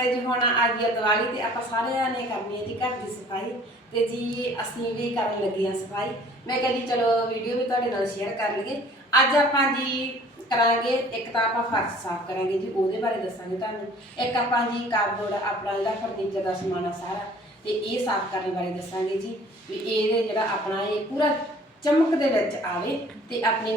ਪਤਾ ਹੈ ਜੀ ਹੁਣ ਆ ਗਈ ਹੈ ਦੀਵਾਲੀ ਤੇ ਆਪਾਂ ਸਾਰਿਆਂ ਨੇ ਕਰਨੀ ਹੈ ਜੀ ਘਰ ਦੀ ਸਫ਼ਾਈ ਤੇ ਜੀ ਅਸੀਂ ਵੀ ਕਰਨ ਲੱਗੇ ਹਾਂ ਸਫ਼ਾਈ। ਮੈਂ ਕਹਿੰਦੀ ਚਲੋ ਵੀਡੀਓ ਵੀ ਤੁਹਾਡੇ ਨਾਲ ਸ਼ੇਅਰ ਕਰ ਲਈਏ। ਅੱਜ ਆਪਾਂ ਜੀ ਕਰਾਂਗੇ, ਇੱਕ ਤਾਂ ਆਪਾਂ ਫਰਸ਼ ਸਾਫ਼ ਕਰਾਂਗੇ ਜੀ, ਉਹਦੇ ਬਾਰੇ ਦੱਸਾਂਗੇ ਤੁਹਾਨੂੰ। ਇੱਕ ਆਪਾਂ ਜੀ ਕਾਰਡਬੋਰਡ ਆਪਣਾ ਜਿਹੜਾ ਫਰਨੀਚਰ ਦਾ ਸਮਾਨ ਆ ਸਾਰਾ, ਤੇ ਇਹ ਸਾਫ਼ ਕਰਨ ਬਾਰੇ ਦੱਸਾਂਗੇ ਜੀ। ਵੀ ਇਹਦੇ ਜਿਹੜਾ ਆਪਣਾ ਇਹ ਪੂਰਾ ਚਮਕ ਦੇ ਵਿੱਚ ਆਵੇ ਤੇ ਆਪਣੀ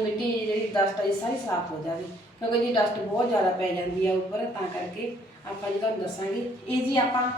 ਮਿੱਟੀ ਜਿਹੜੀ ਡਸਟ ਹੈ ਸਾਰੀ ਸਾਫ਼ ਹੋ ਜਾਵੇ। ਕਿਉਂਕਿ ਜੀ ਡਸਟ ਬਹੁਤ ਜ਼ਿਆਦਾ ਪੈ ਜਾਂਦੀ ਹੈ ਉੱਪਰ, ਤਾਂ ਕਰਕੇ ਆਪਾਂ ਜੀ ਤੁਹਾਨੂੰ ਦੱਸਾਂਗੇ, ਇਹ ਜੀ ਆਪਾਂ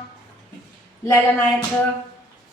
ਲੈ ਲੈਣਾ ਇੱਕ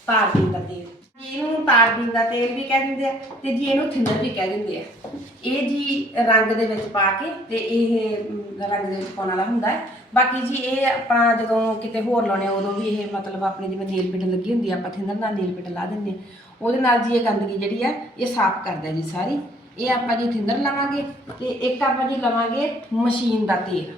ਤਾਰਬੀਨ ਦਾ ਤੇਲ। ਇਹਨੂੰ ਤਾਰਬੀਨ ਦਾ ਤੇਲ ਵੀ ਕਹਿ ਦਿੰਦੇ ਆ, ਤੇ ਜੀ ਇਹਨੂੰ ਥਿੰਦਰ ਵੀ ਕਹਿ ਦਿੰਦੇ ਆ। ਇਹ ਜੀ ਰੰਗ ਦੇ ਵਿੱਚ ਪਾ ਕੇ ਤੇ ਇਹ ਰੰਗ ਦੇ ਵਿੱਚ ਪਾਉਣ ਵਾਲਾ ਹੁੰਦਾ ਹੈ। ਬਾਕੀ ਜੀ ਇਹ ਆਪਾਂ ਜਦੋਂ ਕਿਤੇ ਹੋਰ ਲਾਉਣੇ ਉਦੋਂ ਵੀ ਇਹ ਮਤਲਬ ਆਪਣੇ ਜਿਵੇਂ ਨੇਲ ਪਿਟ ਲੱਗੀ ਹੁੰਦੀ ਆ, ਆਪਾਂ ਥਿੰਦਰ ਨਾਲ ਨੇਲ ਪਿਟ ਲਾ ਦਿੰਦੇ ਹਾਂ। ਉਹਦੇ ਨਾਲ ਜੀ ਇਹ ਗੰਦਗੀ ਜਿਹੜੀ ਆ, ਇਹ ਸਾਫ਼ ਕਰਦਾ ਜੀ ਸਾਰੀ। ਇਹ ਆਪਾਂ ਜੀ ਥਿੰਦਰ ਲਵਾਂਗੇ ਤੇ ਇੱਕ ਆਪਾਂ ਜੀ ਲਵਾਂਗੇ ਮਸ਼ੀਨ ਦਾ ਤੇਲ।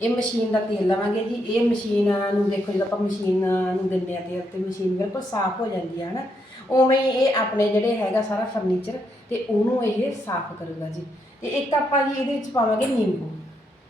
ਇਹ ਮਸ਼ੀਨ ਦਾ ਤੇਲ ਲਵਾਂਗੇ ਜੀ। ਇਹ ਮਸ਼ੀਨ ਨੂੰ ਦੇਖੋ ਜਦੋਂ ਆਪਾਂ ਮਸ਼ੀਨ ਨੂੰ ਦਿੰਦੇ ਆ ਤੇਲ ਤੇ ਮਸ਼ੀਨ ਬਿਲਕੁਲ ਸਾਫ਼ ਹੋ ਜਾਂਦੀ ਹੈ ਹਨਾ? ਉਵੇਂ ਹੀ ਇਹ ਆਪਣੇ ਜਿਹੜੇ ਹੈਗਾ ਸਾਰਾ ਫਰਨੀਚਰ ਤੇ ਉਹਨੂੰ ਇਹ ਸਾਫ਼ ਕਰੂਗਾ ਜੀ। ਤੇ ਇੱਕ ਆਪਾਂ ਜੀ ਇਹਦੇ ਵਿੱਚ ਪਾਵਾਂਗੇ ਨਿੰਬੂ।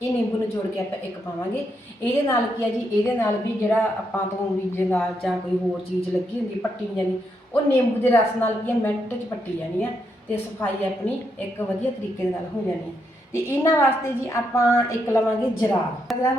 ਇਹ ਨਿੰਬੂ ਨੂੰ ਜੋੜ ਕੇ ਆਪਾਂ ਇੱਕ ਪਾਵਾਂਗੇ। ਇਹਦੇ ਨਾਲ ਕੀ ਹੈ ਜੀ? ਇਹਦੇ ਨਾਲ ਵੀ ਜਿਹੜਾ ਆਪਾਂ ਤੋਂ ਵੀ ਜੇ ਨਾਲ ਜਾਂ ਕੋਈ ਹੋਰ ਚੀਜ਼ ਲੱਗੀ ਹੁੰਦੀ ਪੱਟੀ ਨਹੀਂ ਜਾਂਦੀ ਉਹ ਨਿੰਬੂ ਦੇ ਰਸ ਨਾਲ ਕੀ ਹੈ ਮਿੰਟ 'ਚ ਪੱਟੀ ਜਾਣੀ ਆ ਤੇ ਸਫ਼ਾਈ ਆਪਣੀ ਇੱਕ ਵਧੀਆ ਤਰੀਕੇ ਨਾਲ ਹੋ ਜਾਣੀ ਹੈ ਤੇ ਇਹਨਾਂ ਵਾਸਤੇ ਜੀ ਆਪਾਂ ਇੱਕ ਲਵਾਂਗੇ ਜਰਾਬ। ਜਰਾਬ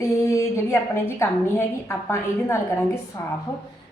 ਤੇ ਜਿਹੜੀ ਆਪਣੇ ਜੀ ਕੰਮ ਨਹੀਂ ਹੈਗੀ, ਆਪਾਂ ਇਹਦੇ ਨਾਲ ਕਰਾਂਗੇ ਸਾਫ਼।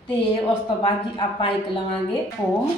ਤੇ ਉਸ ਤੋਂ ਬਾਅਦ ਜੀ ਆਪਾਂ ਇੱਕ ਲਵਾਂਗੇ ਫੋਮ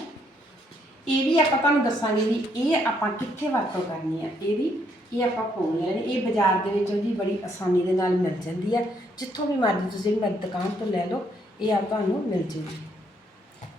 ਇਹ ਵੀ ਆਪਾਂ ਤੁਹਾਨੂੰ ਦੱਸਾਂਗੇ ਵੀ ਇਹ ਆਪਾਂ ਕਿੱਥੇ ਵਰਤੋਂ ਕਰਨੀ ਹੈ ਇਹਦੀ ਇਹ ਆਪਾਂ ਫੋਨ ਲੈਣੀ ਇਹ ਬਾਜ਼ਾਰ ਦੇ ਵਿੱਚ ਜੀ ਬੜੀ ਆਸਾਨੀ ਦੇ ਨਾਲ ਮਿਲ ਜਾਂਦੀ ਹੈ ਜਿੱਥੋਂ ਵੀ ਮਰਜ਼ੀ ਤੁਸੀਂ ਮੇਰੀ ਦੁਕਾਨ ਤੋਂ ਲੈ ਲਓ, ਇਹ ਆਪ ਤੁਹਾਨੂੰ ਮਿਲ ਜੂਗੀ।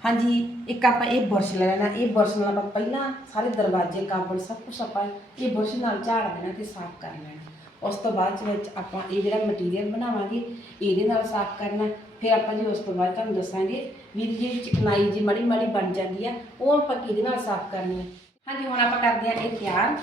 ਹਾਂਜੀ, ਇੱਕ ਆਪਾਂ ਇਹ ਬੁਰਸ਼ ਲੈ ਲੈਣਾ, ਇਹ ਬੁਰਸ਼ ਨਾਲ ਆਪਾਂ ਪਹਿਲਾਂ ਸਾਰੇ ਦਰਵਾਜ਼ੇ ਕਾਬੜ ਸਭ ਕੁਝ ਆਪਾਂ ਇਹ ਬੁਰਸ਼ ਨਾਲ ਝਾੜ ਦੇਣਾ ਤੇ ਸਾਫ਼ ਕਰ ਲੈਣਾ। ਉਸ ਤੋਂ ਬਾਅਦ ਚ ਵਿੱਚ ਆਪਾਂ ਇਹ ਜਿਹੜਾ ਮਟੀਰੀਅਲ ਬਣਾਵਾਂਗੇ, ਇਹਦੇ ਨਾਲ ਸਾਫ਼ ਕਰਨਾ। ਫਿਰ ਆਪਾਂ ਜੀ ਉਸ ਤੋਂ ਬਾਅਦ ਤੁਹਾਨੂੰ ਦੱਸਾਂਗੇ ਵੀ ਇਹਦੀ ਜਿਹੜੀ ਚਿਕਨਾਈ ਜੀ ਮੜੀ ਮੜੀ ਬਣ ਜਾਂਦੀ ਆ, ਉਹ ਆਪਾਂ ਕਿਹਦੇ ਨਾਲ ਸਾਫ਼ ਕਰਨੀ ਹੈ ਹਾਂਜੀ, ਹੁਣ ਆਪਾਂ ਕਰਦੇ ਹਾਂ ਇਹ ਤਿਆਰ।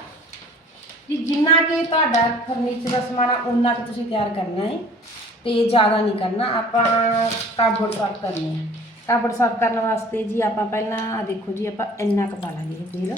ਜੀ, ਜਿੰਨਾ ਕਿ ਤੁਹਾਡਾ ਫਰਨੀਚਰ ਦਾ ਸਮਾਨ ਆ ਉਨਾ ਕੁ ਤੁਸੀਂ ਤਿਆਰ ਕਰਨਾ ਹੈ ਤੇ ਜ਼ਿਆਦਾ ਨਹੀਂ ਕਰਨਾ, ਆਪਾਂ ਕਾਬੜ ਸਾਫ਼ ਕਰਨੀ ਹੈ ਕਾਬੜ ਸਾਫ਼ ਕਰਨ ਵਾਸਤੇ ਜੀ ਆਪਾਂ ਪਹਿਲਾਂ ਆਹ ਦੇਖੋ ਜੀ, ਆਪਾਂ ਇੰਨਾ ਕੁ ਪਾ ਲਾਂਗੇ ਇਹ ਤੇਲ।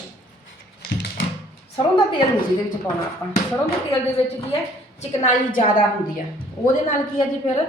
ਸਰੋਂ ਦਾ ਤੇਲ ਨਹੀਂ ਜਿਹਦੇ ਵਿੱਚ ਪਾਉਣਾ ਆਪਾਂ। ਸਰੋਂ ਦੇ ਤੇਲ ਦੇ ਵਿੱਚ ਕੀ ਹੈ? ਚਿਕਨਾਈ ਜ਼ਿਆਦਾ ਹੁੰਦੀ ਆ। ਉਹਦੇ ਨਾਲ ਕੀ ਹੈ ਜੀ ਫਿਰ?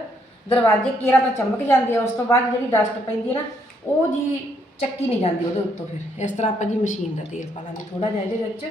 ਦਰਵਾਜ਼ੇ ਕੀਰਾ ਤਾਂ ਚਮਕ ਜਾਂਦੇ ਆ। ਉਸ ਤੋਂ ਬਾਅਦ ਜਿਹੜੀ ਡਸਟ ਪੈਂਦੀ ਹੈ ਨਾ, ਉਹ ਜੀ ਚੱਕੀ ਨਹੀਂ ਜਾਂਦੀ ਉਹਦੇ ਉੱਤੋਂ ਫਿਰ। ਇਸ ਤਰ੍ਹਾਂ ਆਪਾਂ ਜੀ ਮਸ਼ੀਨ ਦਾ ਤੇਲ ਪਾ ਲਾਂਗੇ ਥੋੜਾ ਜਿਹਾ ਇਹਦੇ ਵਿੱਚ।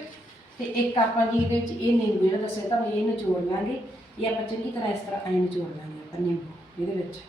ਤੇ ਇੱਕ ਆਪਾਂ ਜੀ ਇਹਦੇ ਵਿੱਚ ਇਹ ਨਿੰਬੂ ਜਿਹੜਾ ਦੱਸਿਆ ਤੁਹਾਨੂੰ ਇਹ ਨਿਚੋੜ ਲਾਂਗੇ। ਇਹ ਆਪਾਂ ਚੰਗੀ ਤਰ੍ਹਾਂ ਇਸ ਤਰ੍ਹਾਂ ਐਂ ਨਿਚੋੜ ਲਾਂਗੇ ਆਪਾਂ ਨਿੰਬੂ ਇਹਦੇ ਵਿੱਚ।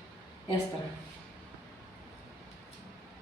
ਇਸ ਤਰ੍ਹਾਂ।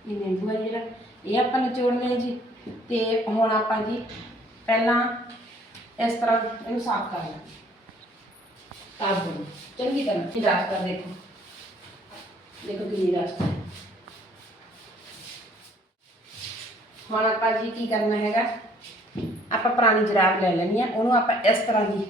ਇਹ ਨਿੰਬੂ ਹੈ ਜਿਹੜਾ, ਇਹ ਆਪਾਂ ਨਿਚੋੜਨੇ ਜੀ। ਤੇ ਹੁਣ ਆਪਾਂ ਜੀ ਪਹਿਲਾਂ ਇਸ ਤਰ੍ਹਾਂ ਇਹਨੂੰ ਸਾਫ਼ ਕਰ ਲੈਣਾ ਕਰ। ਦੋ ਚੰਗੀ ਤਰ੍ਹਾਂ। ਇਹ ਰਾਸਤਾ ਦੇਖੋ। ਦੇਖੋ ਕਿੰਨੀ ਰਾਸਤਾ ਹੈ ਹੁਣ ਆਪਾਂ ਜੀ ਕੀ ਕਰਨਾ ਹੈਗਾ? ਆਪਾਂ ਪੁਰਾਣੀ ਜਰਾਬ ਲੈ ਲੈਣੀ ਆ ਉਹਨੂੰ ਆਪਾਂ ਇਸ ਤਰ੍ਹਾਂ ਜੀ,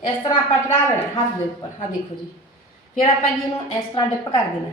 ਇਸ ਤਰ੍ਹਾਂ ਆਪਾਂ ਚੜਾ ਲੈਣਾ। ਹੱਥ ਦੇ ਉੱਪਰ। ਹਾਂ ਦੇਖੋ ਜੀ। ਫਿਰ ਆਪਾਂ ਜੀ ਇਹਨੂੰ ਇਸ ਤਰ੍ਹਾਂ ਡਿਪ ਕਰ ਦੇਣਾ।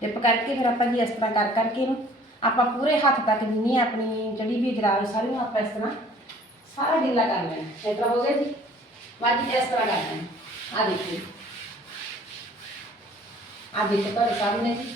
ਡਿਪ ਕਰਕੇ ਫਿਰ ਆਪਾਂ ਜੀ ਇਸ ਤਰ੍ਹਾਂ ਕਰ ਕਰਕੇ ਇਹਨੂੰ ਆਪਾਂ ਪੂਰੇ ਹੱਥ ਤੱਕ ਜਿੰਨੀ ਆਪਣੀ ਜਿਹੜੀ ਵੀ ਜਰਾਬ ਸਾਰੀ ਨੂੰ ਆਪਾਂ ਇਸ ਤਰ੍ਹਾਂ ਸਾਰਾ ਢਿੱਲਾ ਕਰ ਲੈਣਾ। ਇਸ ਤਰ੍ਹਾਂ ਹੋ ਗਿਆ ਜੀ? ਬਾਅਦ ਜੀ ਇਸ ਤਰ੍ਹਾਂ ਕਰ ਲੈਣਾ। ਆ ਦੇਖੋ ਆ ਦੇਖੋ ਤੁਹਾਡੇ ਸਾਹਮਣੇ ਜੀ।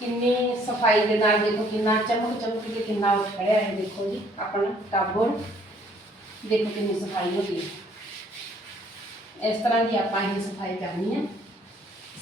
ਕਿੰਨੀ ਸਫ਼ਾਈ ਦੇ ਨਾਲ ਦੇਖੋ ਕਿੰਨਾ ਚਮਕ ਚਮਕ ਕੇ ਕਿੰਨਾ ਉੱਠ ਖੜਿਆ ਹੈ, ਦੇਖੋ ਜੀ, ਆਪਣਾ ਕਾਬੋਰਡ ਦੇਖੋ ਕਿੰਨੀ ਸਫ਼ਾਈ ਹੋ ਗਈ ਹੈ। ਇਸ ਤਰ੍ਹਾਂ ਦੀ ਆਪਾਂ ਇਹ ਸਫ਼ਾਈ ਕਰਨੀ ਹੈ।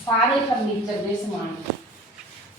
ਸਾਰੇ ਫਰਨੀਚਰ ਦੇ ਸਮਾਨ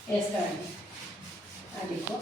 ਇਸ ਤਰ੍ਹਾਂ ਦੀ। ਆ ਦੇਖੋ।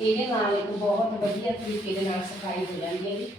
ਇਹਦੇ ਨਾਲ ਇੱਕ ਬਹੁਤ ਵਧੀਆ ਤਰੀਕੇ ਦੇ ਨਾਲ ਸਫ਼ਾਈ ਹੋ ਜਾਂਦੀ ਹੈ ਜੀ।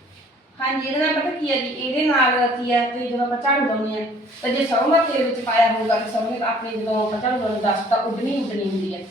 ਹਾਂਜੀ, ਇਹਦੇ ਨਾਲ ਪਤਾ ਕੀ ਹੈ ਜੀ? ਇਹਦੇ ਨਾਲ ਕੀ ਹੈ ਤੇ ਜਦੋਂ ਆਪਾਂ ਝਾੜੂ ਲਾਉਂਦੇ ਆ ਤਾਂ ਜੇ ਸਰੋਂ ਦਾ ਤੇਲ ਵਿੱਚ ਪਾਇਆ ਹੋਊਗਾ, ਤੇ ਸਰੋਂ ਆਪਣੇ ਜਦੋਂ ਆਪਾਂ ਝਾੜੂ ਲਾਉਂਦੇ ਦਸ ਤਾਂ ਉੱਡਣੀ ਉੱਡਣੀ ਹੁੰਦੀ ਹੈ।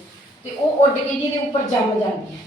ਤੇ ਉਹ ਉੱਡ ਕੇ ਜੀ ਇਹਦੇ ਉੱਪਰ ਜੰਮ ਜਾਂਦੀ ਹੈ।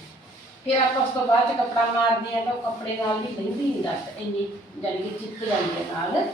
ਫਿਰ ਆਪਾਂ ਉਸ ਤੋਂ ਬਾਅਦ ਚ ਕੱਪੜਾ ਮਾਰਦੇ ਆ ਤਾਂ ਉਹ ਕੱਪੜੇ ਨਾਲ ਵੀ ਲੈਂਦੀ ਨਹੀਂ ਦਸਤ ਇੰਨੀ ਜਾਨੀ ਕਿ ਚਿਪਕ ਜਾਂਦੀ ਹੈ ਨਾਲ।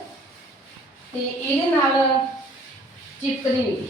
ਤੇ ਇਹਦੇ ਨਾਲ ਚਿਪਕਦੀ ਨਹੀਂ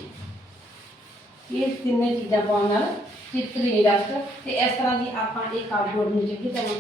ਇਹ ਤਿੰਨੇ ਚੀਜ਼ਾਂ ਪਾਉਣ ਨਾਲ ਚਿਪਕਦੀ ਨਹੀਂ ਦਸਤ ਤੇ ਇਸ ਤਰ੍ਹਾਂ ਦੀ ਆਪਾਂ ਇਹ ਕਾਰਡਬੋਰਡ ਨੂੰ ਚੰਗੀ ਤਰ੍ਹਾਂ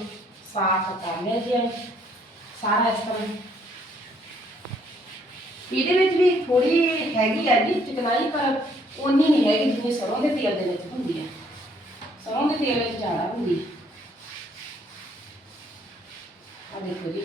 ਸਾਫ਼ ਕਰ ਲਿਆ ਜੀ ਸਾਰਾ ਇਸ ਤਰ੍ਹਾਂ। ਇਹਦੇ ਵਿੱਚ ਵੀ ਥੋੜੀ ਹੈਗੀ ਆ ਜੀ ਚਿਕਨਾਈ, ਪਰ ਉਨੀ ਨਹੀਂ ਹੈਗੀ ਜਿੰਨੀ ਸਰੋਂ ਦੇ ਤੇਲ ਦੇ ਵਿੱਚ ਹੁੰਦੀ ਹੈ ਸਰੋਂ ਦੇ ਤੇਲ ਵਿੱਚ ਜ਼ਿਆਦਾ ਹੁੰਦੀ ਹੈ ਆ ਦੇਖੋ ਜੀ।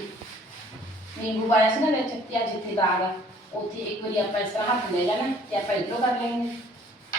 ਨਿੰਬੂ ਪਾਇਆ ਸੀ ਨਾ ਵਿੱਚ ਤੇ ਆਹ ਜਿੱਥੇ ਦਾਗ ਆ। ਉੱਥੇ ਇੱਕ ਵਾਰੀ ਆਪਾਂ ਇਸ ਤਰ੍ਹਾਂ ਹੱਥ ਲੈ ਜਾਣਾ ਤੇ ਆਪਾਂ ਇਧਰੋਂ ਕਰ ਲੈਣੇ।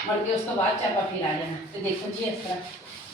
ਮੜ ਕੇ ਉਸ ਤੋਂ ਬਾਅਦ ਚ ਆਪਾਂ ਫਿਰ ਆ ਜਾਣਾ। ਤੇ ਦੇਖੋ ਜੀ ਇਸ ਤਰ੍ਹਾਂ।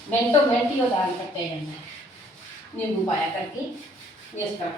ਮਿੰਟੋ ਮਿੰਟ ਹੀ ਉਹ ਦਾਗ ਕੱਟਿਆ ਜਾਂਦਾ। ਹੈ ਨਿੰਬੂ ਪਾਇਆ ਕਰਕੇ ਇਸ ਤਰ੍ਹਾਂ।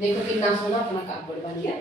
ਦੇਖੋ ਕਿੰਨਾ ਸੋਹਣਾ ਆਪਣਾ ਕਾਪੜ ਬਣ ਗਿਆ।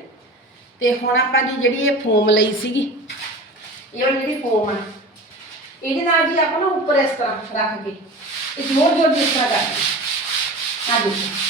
ਤੇ ਹੁਣ ਆਪਾਂ ਜੀ ਜਿਹੜੀ ਇਹ ਫੋਮ ਲਈ ਸੀਗੀ, ਇਹ ਵਾਲੀ ਜਿਹੜੀ ਫੋਮ ਆ, ਇਹਦੇ ਨਾਲ ਜੀ ਆਪਾਂ ਨਾ ਉੱਪਰ ਇਸ ਤਰ੍ਹਾਂ ਰੱਖ ਕੇ, ਇਹ ਜੋਰ ਜੋਰ ਜਿਸ ਤਰ੍ਹਾਂ ਕਰਦੇ ਆ ਦੇਖੋ।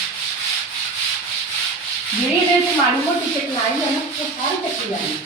ਜਿਹੜੀ ਇਹਦੇ ਤੇ ਮਾੜੀ ਮੋਟੀ ਚਿਕਨਾਈ ਹੈ ਨਾ, ਉਹ ਸਾਰੀ ਚੱਕੀ ਜਾਂਦੀ ਹੈ।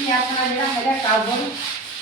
ਇਹ ਆਪਣਾ ਜਿਹੜਾ ਹੈਗਾ ਕਾਬਲ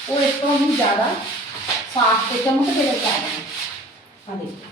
ਉਹ ਇਸ ਤੋਂ ਵੀ ਜ਼ਿਆਦਾ ਸਾਫ਼ ਤੇ ਚਮਕ ਦੇ ਵਿੱਚ ਆ ਜਾਣਾ ਆ ਦੇਖੋ।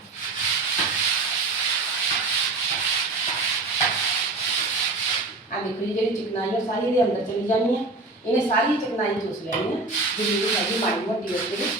ਆ ਦੇਖੋ ਜੀ, ਜਿਹੜੀ ਚਿਕਨਾਈ ਹੈ ਸਾਰੀ ਇਹਦੇ ਅੰਦਰ ਚਲੀ ਜਾਣੀ ਹੈ। ਇਹਨੇ ਸਾਰੀ ਚਿਕਨਾਈ ਚੂਸ ਲੈਣੀ ਹੈ, ਜਿਹੜੀ ਹੈਗੀ ਮਾੜੀ ਮੋਟੀ ਉਹਦੇ ਵਿੱਚ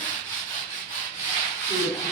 ਇਹ ਦੇਖੋ।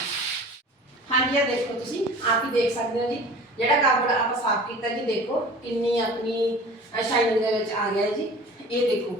ਹਾਂਜੀ ਆ ਦੇਖੋ ਤੁਸੀਂ, ਆਪ ਹੀ ਦੇਖ ਸਕਦੇ ਹੋ ਜੀ। ਜਿਹੜਾ ਕਾਪੜ ਆਪਾਂ ਸਾਫ਼ ਕੀਤਾ ਜੀ, ਦੇਖੋ ਕਿੰਨੀ ਆਪਣੀ ਸ਼ਾਈਨਿੰਗ ਦੇ ਵਿੱਚ ਆ ਗਿਆ ਜੀ। ਇਹ ਦੇਖੋ,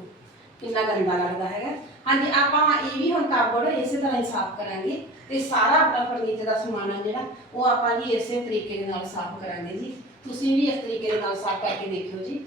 ਕਿੰਨਾ ਗੰਦਾ ਲੱਗਦਾ ਹੈਗਾ। ਹਾਂਜੀ, ਆਪਾਂ ਇਹ ਵੀ ਹੁਣ ਕਾਪੜ ਇਸੇ ਤਰ੍ਹਾਂ ਹੀ ਸਾਫ਼ ਕਰਾਂਗੇ ਤੇ ਸਾਰਾ ਆਪਣਾ ਫਰਨੀਚਰ ਦਾ ਸਮਾਨ ਆ ਜਿਹੜਾ, ਉਹ ਆਪਾਂ ਜੀ ਇਸੇ ਤਰੀਕੇ ਦੇ ਨਾਲ ਸਾਫ਼ ਕਰਾਂਗੇ ਜੀ। ਤੁਸੀਂ ਵੀ ਇਸ ਤਰੀਕੇ ਦੇ ਨਾਲ ਸਾਫ਼ ਕਰਕੇ ਦੇਖਿਓ ਜੀ।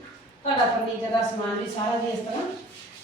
ਤੁਹਾਡਾ ਫਰਨੀਚਰ ਦਾ ਸਮਾਨ ਵੀ ਸਾਰਾ ਜੀ ਇਸ ਤਰ੍ਹਾਂ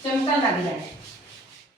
ਚਮਕਣ ਲੱਗ ਜਾਏ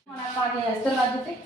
ਹੁਣ ਆਪਾਂ ਆ ਇਸ ਦਰਵਾਜ਼ੇ ਤੇ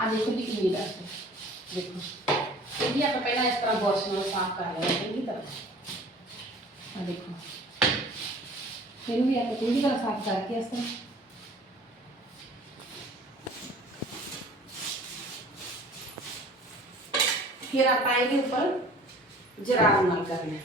ਆ ਦੇਖੋ ਜੀ ਕਿੰਨੀ ਦਸਤ ਦੇਖੋ। ਇਹਦੀ ਆਪਾਂ ਪਹਿਲਾਂ ਇਸ ਤਰ੍ਹਾਂ ਬੁਰਸ਼ ਨਾਲ ਸਾਫ਼ ਕਰ ਲੈਣਾ ਚੰਗੀ ਤਰ੍ਹਾਂ ਆ ਦੇਖੋ ਫਿਰ ਵੀ ਆਪਾਂ ਚੰਗੀ ਤਰ੍ਹਾਂ ਸਾਫ਼ ਕਰਕੇ ਇਸ ਤਰ੍ਹਾਂ ਫਿਰ ਆਪਾਂ ਇਹਦੇ ਉੱਪਰ ਜਰਾਬ ਨਾਲ ਕਰਨਾ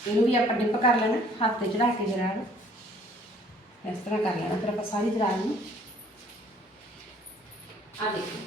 ਇਹਨੂੰ ਵੀ ਆਪਾਂ ਡਿਪ ਕਰ ਲੈਣਾ ਹੱਥ ਤੇ ਚੜਾ ਕੇ ਜਰਾਬ ਇਸ ਤਰ੍ਹਾਂ ਕਰ ਲੈਣਾ ਫਿਰ ਆਪਾਂ ਸਾਰੀ ਜਰਾਬ ਨੂੰ ਆ ਦੇਖੋ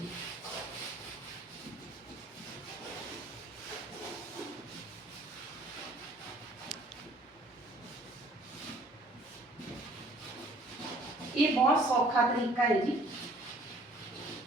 ਇਹ ਬਹੁਤ ਸੌਖਾ ਤਰੀਕਾ ਹੈ ਜੀ।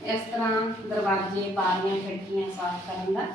ਇਸ ਤਰ੍ਹਾਂ ਦਰਵਾਜ਼ੇ, ਬਾਰੀਆਂ, ਖਿੜਕੀਆਂ ਸਾਫ਼ ਕਰਨ ਦਾ।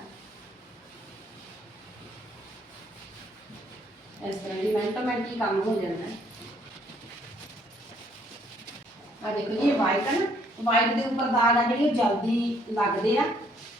ਇਸ ਤਰ੍ਹਾਂ ਜੀ ਮਿੰਟੋ ਮਿੰਟ ਹੀ ਕੰਮ ਹੋ। ਜਾਂਦਾ ਆ ਦੇਖੋ ਜੀ ਵਾਈਟ ਹੈ ਨਾ। ਵਾਈਟ ਦੇ ਉੱਪਰ ਦਾਗ ਆ ਜਿਹੜੇ, ਉਹ ਜਲਦੀ ਲੱਗਦੇ ਆ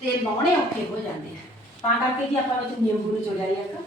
ਤੇ ਲਾਉਣੇ ਔਖੇ ਹੋ ਜਾਂਦੇ ਆ। ਤਾਂ ਕਰਕੇ ਜੀ ਆਪਾਂ ਵਿੱਚ ਨਿੰਬੂ ਨੂੰ ਚੋੜਿਆ ਜਾਂਦਾ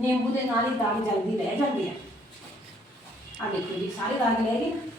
ਨਿੰਬੂ ਦੇ ਨਾਲ ਹੀ ਦਾਗ ਜਲਦੀ ਰਹਿ ਜਾਂਦੇ ਆ। ਆ ਦੇਖੋ ਜੀ, ਸਾਰੇ ਦਾਗ ਰਹਿ ਗਏ।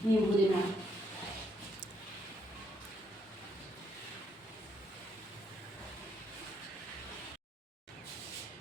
ਨਾ ਨਿੰਬੂ ਦੇ ਨਾਲ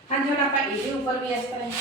ਹਾਂਜੀ ਹੁਣ ਆਪਾਂ ਇਹਦੇ ਉੱਪਰ ਵੀ ਇਸ ਤਰ੍ਹਾਂ ਹੀ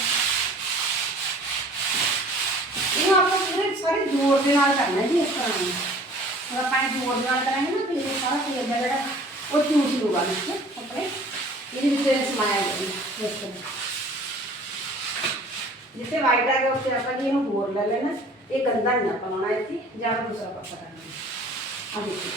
ਇਹ ਆਪਾਂ ਪੂਰੇ ਸਾਰੇ ਜੋਰ ਦੇ ਨਾਲ ਕਰਨਾ ਜੀ ਇਸ ਤਰ੍ਹਾਂ ਹੀ ਹੁਣ ਆਪਾਂ ਇਹ ਜੋਰ ਦੇ ਨਾਲ ਕਰਾਂਗੇ ਨਾ ਫਿਰ ਇਹ ਸਾਰਾ ਤੇਲ ਦਾ ਜਿਹੜਾ ਉਹ ਚੂਸ ਲੂਗਾ ਵਿੱਚ ਆਪਣੇ ਇਹਦੇ ਵਿੱਚ ਇਹ ਸਮਾਇਆ ਜਾਊਗਾ ਇਸ ਤਰ੍ਹਾਂ ਜਿੱਥੇ ਵਾਈਟ ਆ ਗਿਆ ਉੱਥੇ ਆਪਾਂ ਜੀ ਇਹਨੂੰ ਹੋਰ ਲੈ ਲੈਣਾ ਇਹ ਗੰਦਾ ਨਹੀਂ ਆਪਾਂ ਲਾਉਣਾ ਇੱਥੇ ਜਾਂ ਆਪਾਂ ਦੂਸਰਾ ਪਾਸਾ ਕਰਨਾ ਆ ਦੇਖੋ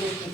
ਦੇਖੋ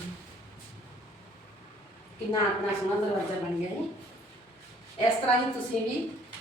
ਕਿੰਨਾ ਆਪਣਾ ਸੋਹਣਾ ਦਰਵਾਜ਼ਾ ਬਣ ਗਿਆ ਹੈ ਇਸ ਤਰ੍ਹਾਂ ਹੀ ਤੁਸੀਂ ਵੀ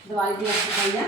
ਦੀਵਾਲੀ ਦੀਆਂ ਸਫਾਈਆਂ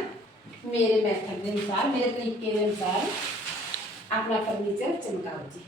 ਮੇਰੇ ਮੈਥਡ ਦੇ ਅਨੁਸਾਰ ਮੇਰੇ ਤਰੀਕੇ ਦੇ ਅਨੁਸਾਰ ਆਪਣਾ ਫਰਨੀਚਰ ਚਮਕਾਓ ਜੀ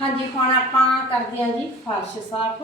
ਹਾਂਜੀ ਹੁਣ ਆਪਾਂ ਕਰਦੇ ਹਾਂ ਜੀ ਫਰਸ਼ ਸਾਫ਼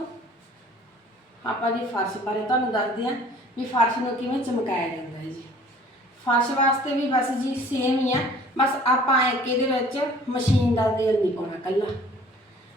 ਆਪਾਂ ਜੀ ਫਰਸ਼ ਬਾਰੇ ਤੁਹਾਨੂੰ ਦੱਸਦੇ ਹਾਂ ਵੀ ਫਰਸ਼ ਨੂੰ ਕਿਵੇਂ ਚਮਕਾਇਆ ਜਾਂਦਾ ਹੈ ਜੀ। ਫਰਸ਼ ਵਾਸਤੇ ਵੀ ਬਸ ਜੀ ਸੇਮ ਹੀ ਆ। ਬਸ ਆਪਾਂ ਇੱਕ ਇਹਦੇ ਵਿੱਚ ਮਸ਼ੀਨ ਦਾ ਤੇਲ ਨਹੀਂ ਪਾਉਣਾ ਕੱਲਾ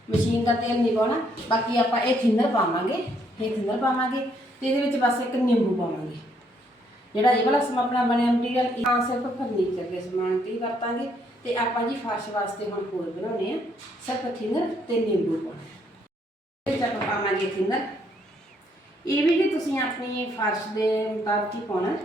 ਮਸ਼ੀਨ ਦਾ ਤੇਲ ਨਹੀਂ ਪਾਉਣਾ, ਬਾਕੀ ਆਪਾਂ ਇਹ ਥਿਨਰ ਪਾਵਾਂਗੇ, ਇਹ ਥਿਨਰ ਪਾਵਾਂਗੇ ਤੇ ਇਹਦੇ ਵਿੱਚ ਬਸ ਇੱਕ ਨਿੰਬੂ ਪਾਵਾਂਗੇ। ਜਿਹੜਾ ਇਹ ਵਾਲਾ ਸਮਾਂ ਆਪਣਾ ਬਣਿਆ ਮਟੀਰੀਅਲ ਇਹ ਸਿਰਫ ਫਰਨੀਚਰ ਦੇ ਸਮਾਨ ਤੇ ਹੀ ਵਰਤਾਂਗੇ ਤੇ ਆਪਾਂ ਜੀ ਫਰਸ਼ ਵਾਸਤੇ ਹੁਣ ਹੋਰ ਬਣਾਉਣੇ ਆ। ਸਿਰਫ ਥਿਨਰ ਤੇ ਨਿੰਬੂ ਪਾਉਣਾ। ਇਹ ਆਪਾਂ ਪਾਵਾਂਗੇ ਥਿਨਰ ਇਹ ਵੀ ਜੀ ਤੁਸੀਂ ਆਪਣੀ ਫਰਸ਼ ਦੇ ਮੁਤਾਬਕ ਹੀ ਪਾਉਣਾ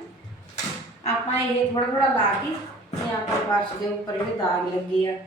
ਆਪਾਂ ਇਹ ਥੋੜਾ ਥੋੜਾ ਲਾ ਕੇ ਤੇ ਆਪਾਂ ਫਰਸ਼ ਦੇ ਉੱਪਰ ਜਿਹੜੇ ਦਾਗ ਲੱਗੇ ਆ।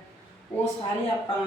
ਉਹ ਸਾਰੇ ਆਪਾਂ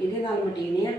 ਇਹਦੇ ਨਾਲ ਮਟੀਨੇ ਆ।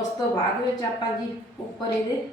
ਉਸ ਤੋਂ ਬਾਅਦ ਵਿੱਚ ਆਪਾਂ ਜੀ ਉੱਪਰ ਇਹਦੇ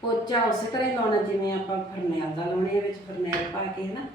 ਪੋਚਾ ਉਸੇ ਤਰ੍ਹਾਂ ਹੀ ਲਾਉਣਾ ਜਿਵੇਂ ਆਪਾਂ ਫਰਨੈਲ ਦਾ ਲਾਉਣੇ ਆ ਵਿੱਚ ਫਰਨੈਲ ਪਾ ਕੇ ਹੈ ਨਾ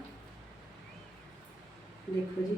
ਦੇਖੋ ਜੀ,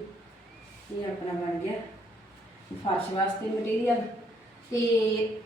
ਇਹ ਆਪਣਾ ਬਣ ਗਿਆ ਫਰਸ਼ ਵਾਸਤੇ ਮਟੀਰੀਅਲ ਤੇ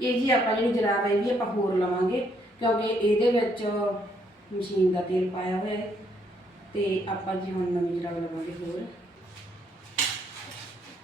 ਇਹ ਜੀ ਆਪਾਂ ਜਿਹੜੀ ਜਰਾਬ ਹੈ ਇਹ ਵੀ ਆਪਾਂ ਹੋਰ ਲਵਾਂਗੇ, ਕਿਉਂਕਿ ਇਹਦੇ ਵਿੱਚ ਮਸ਼ੀਨ ਦਾ ਤੇਲ ਪਾਇਆ ਹੋਇਆ ਹੈ ਤੇ ਆਪਾਂ ਜੀ ਹੁਣ ਨਵੀਂ ਜਰਾਬ ਲਵਾਂਗੇ ਹੋਰ।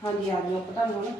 ਹਾਂਜੀ, ਆ ਜਾਓ ਆਪਾਂ ਤੁਹਾਨੂੰ ਹੁਣ।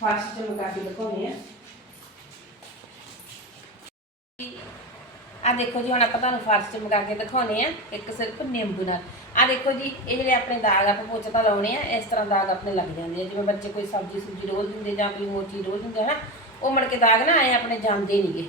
ਫਰਸ਼ ਚ ਲਗਾ ਕੇ ਦਿਖਾਉਂਦੇ ਆ। ਆ ਦੇਖੋ ਜੀ, ਹੁਣ ਆਪਾਂ ਤੁਹਾਨੂੰ ਫਰਸ਼ 'ਚ ਮਗਾ ਕੇ ਦਿਖਾਉਨੇ ਆ, ਇੱਕ ਸਿਰਫ ਨਿੰਬੂ ਨਾਲ। ਆ ਦੇਖੋ ਜੀ, ਇਹ ਜਿਹੜੇ ਆਪਣੇ ਦਾਗ ਆਪਾਂ ਪੋਚਾ ਤਾਂ ਲਾਉਣੇ ਆ, ਇਸ ਤਰ੍ਹਾਂ ਦਾਗ ਆਪਣੇ ਲੱਗ ਜਾਂਦੇ ਆ। ਜਿਵੇਂ ਬੱਚੇ ਕੋਈ ਸਬਜ਼ੀ ਸੁਬਜ਼ੀ ਰੋਲ ਦਿੰਦੇ ਜਾਂ ਕੋਈ ਮੋਚੀ ਚੀਜ਼ ਰੋਲ ਦਿੰਦੇ ਹਨਾ? ਉਹ ਮੜ ਕੇ ਦਾਗ ਨਾ ਆਏ, ਆਪਣੇ ਜਾਂਦੇ ਨਹੀਂਗੇ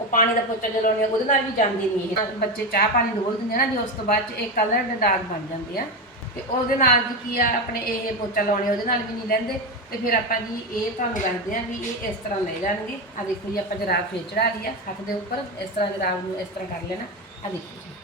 ਉਹ ਪਾਣੀ ਦਾ ਪੋਚਾ ਜਲਾਉਣੇ ਉਹਦੇ ਨਾਲ ਵੀ ਜਾਂਦੇ ਨਹੀਂ ਇਹ। ਬੱਚੇ ਚਾਹ ਪਾਣੀ ਡੋਲ ਦਿੰਦੇ ਨਾ, ਜੀ ਉਸ ਤੋਂ ਬਾਅਦ ਚ ਇਹ ਕਲਰ ਦੇ ਦਾਗ ਬਣ ਜਾਂਦੇ ਆ। ਤੇ ਉਹਦੇ ਨਾਲ ਜੀ ਕੀ ਆ, ਆਪਣੇ ਇਹ ਪੋਚਾ ਲਾਉਣੇ ਉਹਦੇ ਨਾਲ ਵੀ ਨਹੀਂ ਲੈਂਦੇ। ਤੇ ਫਿਰ ਆਪਾਂ ਜੀ ਇਹ ਤੁਹਾਨੂੰ ਦੱਸਦੇ ਆ ਵੀ ਇਹ ਇਸ ਤਰ੍ਹਾਂ ਲੈ ਜਾਣਗੇ। ਆ ਦੇਖੋ ਜੀ, ਆਪਾਂ ਜਰਾਬ ਫੇਰ ਚੜਾ ਲਈ ਆ, ਹੱਥ ਦੇ ਉੱਪਰ। ਇਸ ਤਰ੍ਹਾਂ ਜਰਾਬ ਨੂੰ ਇਸ ਤਰ੍ਹਾਂ ਕਰ ਲੈਣਾ। ਆ ਦੇਖੋ ਜੀ।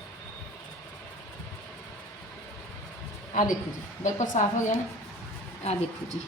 ਆ ਦੇਖੋ ਜੀ, ਬਿਲਕੁਲ ਸਾਫ਼ ਹੋ ਗਿਆ ਨਾ। ਆ ਦੇਖੋ ਜੀ।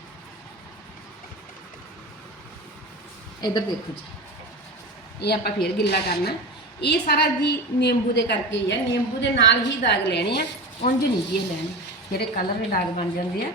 ਇਧਰ ਦੇਖੋ ਜੀ। ਇਹ ਆਪਾਂ ਫੇਰ ਗਿੱਲਾ ਕਰਨਾ। ਇਹ ਸਾਰਾ ਜੀ ਨਿੰਬੂ ਦੇ ਕਰਕੇ ਹੀ ਆ। ਨਿੰਬੂ ਦੇ ਨਾਲ ਹੀ ਦਾਗ ਲੈਣੇ ਆ। ਉਂਝ ਨਹੀਂ ਜੀ ਇਹ ਲੈਣੇ। ਜਿਹੜੇ ਕਲਰ ਦੇ ਦਾਗ ਬਣ ਜਾਂਦੇ ਆ।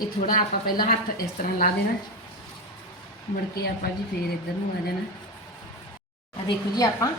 ਇਹ ਥੋੜਾ ਆਪਾਂ ਪਹਿਲਾਂ ਹੱਥ ਇਸ ਤਰ੍ਹਾਂ ਲਾ ਦੇਣਾ। ਮੁੜ ਕੇ ਆਪਾਂ ਜੀ ਫੇਰ ਇੱਧਰ ਨੂੰ ਆ ਜਾਣਾ। ਆ ਦੇਖੋ ਜੀ ਆਪਾਂ।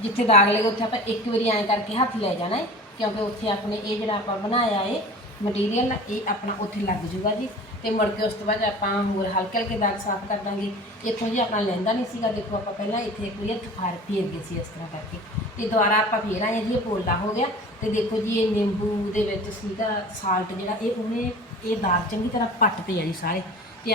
ਜਿੱਥੇ ਦਾਗ ਲੱਗੇ ਉੱਥੇ ਆਪਾਂ ਇੱਕ ਵਾਰੀ ਐਂ ਕਰਕੇ ਹੱਥ ਲੈ ਜਾਣਾ ਹੈ ਕਿਉਂਕਿ ਉੱਥੇ ਆਪਣੇ ਇਹ ਜਿਹੜਾ ਆਪਾਂ ਬਣਾਇਆ ਏ ਮਟੀਰੀਅਲ ਇਹ ਆਪਣਾ ਉੱਥੇ ਲੱਗ ਜੂਗਾ ਜੀ। ਤੇ ਮੁੜ ਕੇ ਉਸ ਤੋਂ ਬਾਅਦ ਆਪਾਂ ਹੋਰ ਹਲਕੇ ਹਲਕੇ ਦਾਗ ਸਾਫ਼ ਕਰ ਦਾਂਗੇ। ਇੱਥੋਂ ਜੀ ਆਪਣਾ ਲੈਂਦਾ ਨਹੀਂ ਸੀਗਾ। ਦੇਖੋ ਆਪਾਂ ਪਹਿਲਾਂ ਇੱਥੇ ਇੱਕ ਵਾਰੀ ਫਾਰ ਫੇਰ ਗਏ ਸੀ ਇਸ ਤਰ੍ਹਾਂ ਕਰਕੇ। ਤੇ ਦੁਬਾਰਾ ਆਪਾਂ ਫੇਰ ਆਏ ਜੀ, ਇਹ ਪੋਲਾ ਹੋ ਗਿਆ। ਤੇ ਦੇਖੋ ਜੀ, ਇਹ ਨਿੰਬੂ ਦੇ ਵਿੱਚ ਸੀਗਾ ਸਾਲਟ ਜਿਹੜਾ, ਇਹ ਉਹਨੇ ਇਹ ਦਾਗ ਚੰਗੀ ਤਰ੍ਹਾਂ ਪੱਟ ਤੇ ਆ ਜੀ ਸਾਰੇ। ਤੇ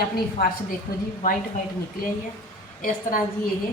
ਆਪਣੀ ਫਰਸ਼ ਦੇਖੋ ਜੀ ਵਾਈਟ ਵਾਈਟ ਨਿਕਲਿਆ ਹੀ ਹੈ। ਇਸ ਤਰ੍ਹਾਂ ਜੀ ਇਹ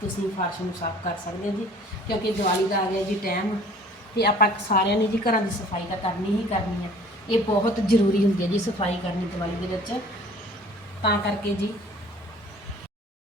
ਤੁਸੀਂ ਫਰਸ਼ ਨੂੰ ਸਾਫ਼ ਕਰ ਸਕਦੇ ਹੋ ਜੀ, ਕਿਉਂਕਿ ਦੀਵਾਲੀ ਦਾ ਆ ਗਿਆ ਜੀ ਟਾਈਮ ਤੇ ਆਪਾਂ ਸਾਰਿਆਂ ਨੇ ਜੀ ਘਰਾਂ ਦੀ ਸਫ਼ਾਈ ਤਾਂ ਕਰਨੀ ਹੀ ਕਰਨੀ ਹੈ। ਇਹ ਬਹੁਤ ਜ਼ਰੂਰੀ ਹੁੰਦੀ ਹੈ ਜੀ ਸਫ਼ਾਈ ਕਰਨੀ ਦੀਵਾਲੀ ਦੇ ਵਿੱਚ। ਤਾਂ ਕਰਕੇ ਜੀ।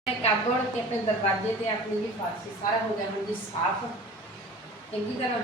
ਇਹ ਕਾਬੜ ਤੇ ਆਪਣੇ ਦਰਵਾਜ਼ੇ ਤੇ ਆਪਣੀ ਜੀ ਫਰਸ਼ ਸਾਰਾ ਹੋ ਗਿਆ, ਹੁਣ ਜੀ ਸਾਫ਼। ਚੰਗੀ ਤਰ੍ਹਾਂ।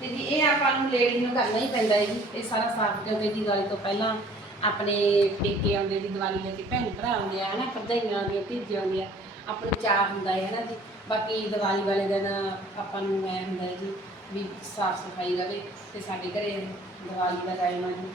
ਤੇ ਜੀ ਇਹ ਆਪਾਂ ਨੂੰ ਲੇਡੀ ਨੂੰ ਕਰਨਾ ਹੀ ਪੈਂਦਾ ਹੈ ਜੀ। ਇਹ ਸਾਰਾ ਸਾਫ਼ ਕਿਉਂਕਿ ਜੀ ਦੀਵਾਲੀ ਤੋਂ ਪਹਿਲਾਂ ਆਪਣੇ ਪੇਕੇ ਆਉਂਦੇ ਜੀ ਦੀਵਾਲੀ ਲੈ ਕੇ ਭੈਣ ਭਰਾ ਆਉਂਦੇ ਆ, ਹਨਾ, ਭਰਜਾਈਆਂ ਆਉਂਦੀਆਂ ਧੀਜੀਆਂ ਆਉਂਦੀਆਂ। ਆਪਣੇ ਨੂੰ ਚਾਹ ਹੁੰਦਾ ਹੈ, ਹਨਾ ਜੀ। ਬਾਕੀ ਦੀਵਾਲੀ ਵਾਲੇ ਦਿਨ ਆਪਾਂ ਨੂੰ ਐ ਹੁੰਦਾ ਜੀ, ਵੀ ਸਾਫ਼ ਸਫ਼ਾਈ ਰਵੇ ਤੇ ਸਾਡੇ ਘਰੇ ਦੀਵਾਲੀ ਦਾ ਟਾਈਮ ਆ ਜੀ।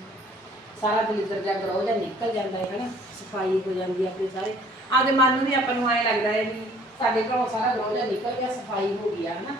ਸਾਰਾ ਦਲਿੱਦਰ ਜਾਂ ਗਰੋਹ ਜਾਂ ਨਿਕਲ ਜਾਂਦਾ ਹੈ ਹਨਾ। ਸਫ਼ਾਈ ਹੋ ਜਾਂਦੀ ਹੈ ਆਪਣੇ ਸਾਰੇ। ਆਪਦੇ ਮਨ ਨੂੰ ਵੀ ਆਪਾਂ ਨੂੰ ਐ ਲੱਗਦਾ ਹੈ ਵੀ ਸਾਡੇ ਘਰੋਂ ਸਾਰਾ ਗਰੋਹ ਜਾਂ ਨਿਕਲ ਗਿਆ, ਸਫ਼ਾਈ ਹੋ ਗਈ ਆ, ਹਨਾ।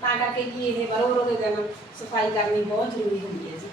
ਤਾਂ ਕਰਕੇ ਜੀ ਇਹ ਬਰੋ ਬਰੋ ਦੇ ਦਿਨ ਸਫ਼ਾਈ ਕਰਨੀ ਬਹੁਤ ਜ਼ਰੂਰੀ ਹੁੰਦੀ ਹੈ ਜੀ।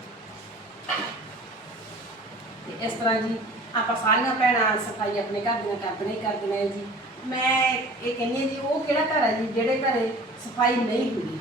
ਤੇ ਇਸ ਤਰ੍ਹਾਂ ਜੀ ਆਪਾਂ ਸਾਰੀਆਂ ਭੈਣਾਂ ਸਫ਼ਾਈ ਆਪਣੇ ਘਰ ਦੀਆਂ ਕਰਦੀਆਂ ਹੀ ਕਰਦੀਆਂ ਹੈ ਜੀ। ਮੈਂ ਇਹ ਕਹਿੰਦੀ ਹਾਂ ਜੀ, ਉਹ ਕਿਹੜਾ ਘਰ ਹੈ ਜੀ, ਜਿਹੜੇ ਘਰੇ ਸਫ਼ਾਈ ਨਹੀਂ ਹੁੰਦੀ,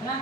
ਹੈਨਾ।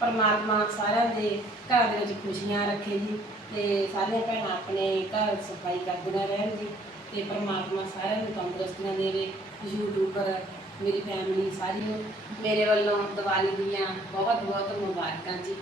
ਪਰਮਾਤਮਾ ਸਾਰਿਆਂ ਦੇ ਘਰ ਦੇ ਵਿੱਚ ਖੁਸ਼ੀਆਂ ਰੱਖੇ ਜੀ ਤੇ ਸਾਰੀਆਂ ਭੈਣਾਂ ਆਪਣੇ ਘਰ ਸਫ਼ਾਈ ਕਰਦੀਆਂ ਰਹਿਣ ਜੀ ਤੇ ਪਰਮਾਤਮਾ ਸਾਰਿਆਂ ਨੂੰ ਤੰਦਰੁਸਤੀਆਂ ਦੇਵੇ, ਯੂਟਿਊਬਰ, ਮੇਰੀ ਫੈਮਿਲੀ ਸਾਰੀ ਨੂੰ ਮੇਰੇ ਵੱਲੋਂ ਦੀਵਾਲੀ ਦੀਆਂ ਬਹੁਤ ਬਹੁਤ ਮੁਬਾਰਕਾਂ ਜੀ।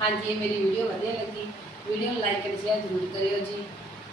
ਹਾਂਜੀ, ਇਹ ਮੇਰੀ ਵੀਡੀਓ ਵਧੀਆ ਲੱਗੀ। ਵੀਡੀਓ ਨੂੰ ਲਾਈਕ ਅਤੇ ਸ਼ੇਅਰ ਜ਼ਰੂਰ ਕਰਿਓ ਜੀ।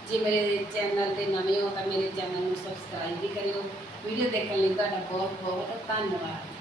ਜੇ ਮੇਰੇ ਚੈਨਲ ਤੇ ਨਵੇਂ ਹੋ ਤਾਂ ਮੇਰੇ ਚੈਨਲ ਨੂੰ ਸਬਸਕ੍ਰਾਈਬ ਵੀ ਕਰਿਓ। ਵੀਡੀਓ ਦੇਖਣ ਲਈ ਤੁਹਾਡਾ ਬਹੁਤ ਬਹੁਤ ਧੰਨਵਾਦ।